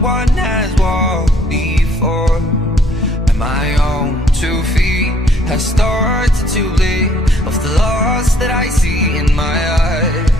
one has walked before. And my own two feet have started to bleed Of the loss that I see in my eyes.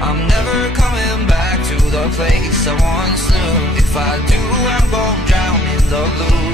I'm never coming back to the place I once knew. If I do, I'm gonna drown in the blue.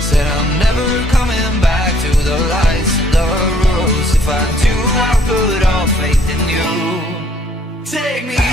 Said I'm never coming back to the lights and the rules. If I do, I'll put all faith in you. Take me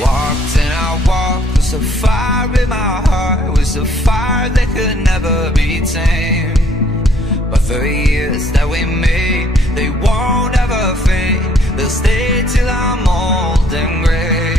walked and I walked with a fire in my heart Was a fire that could never be tamed. But the years that we made, they won't ever fade. They'll stay till I'm old and gray.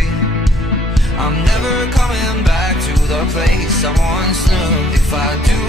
I'm never coming back to the place I once knew. If I do,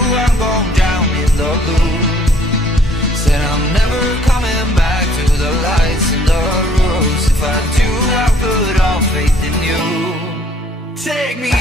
Take me.